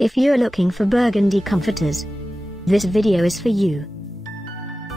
If you're looking for burgundy comforters, this video is for you.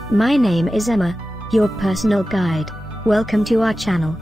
My name is Emma, your personal guide. Welcome to our channel.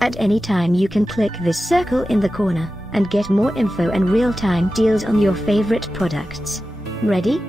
At any time you can click this circle in the corner, and get more info and real-time deals on your favorite products. Ready?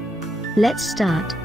Let's start.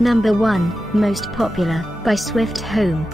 Number 1, Most Popular, by Swift Home.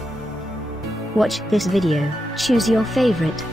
Watch this video, choose your favorite.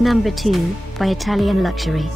Number 2, by Italian Luxury.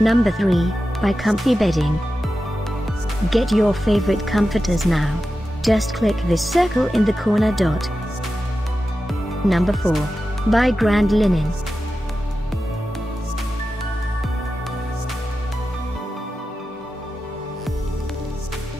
Number 3, by Comfy Bedding. Get your favorite comforters now. Just click this circle in the corner dot. Number 4, by Grand Linen.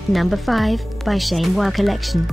Number 5, by Chezmoi Collection.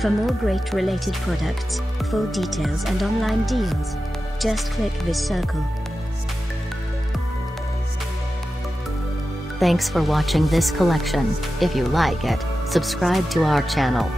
For more great related products, full details and online deals, just click this circle. Thanks for watching this collection. If you like it, subscribe to our channel.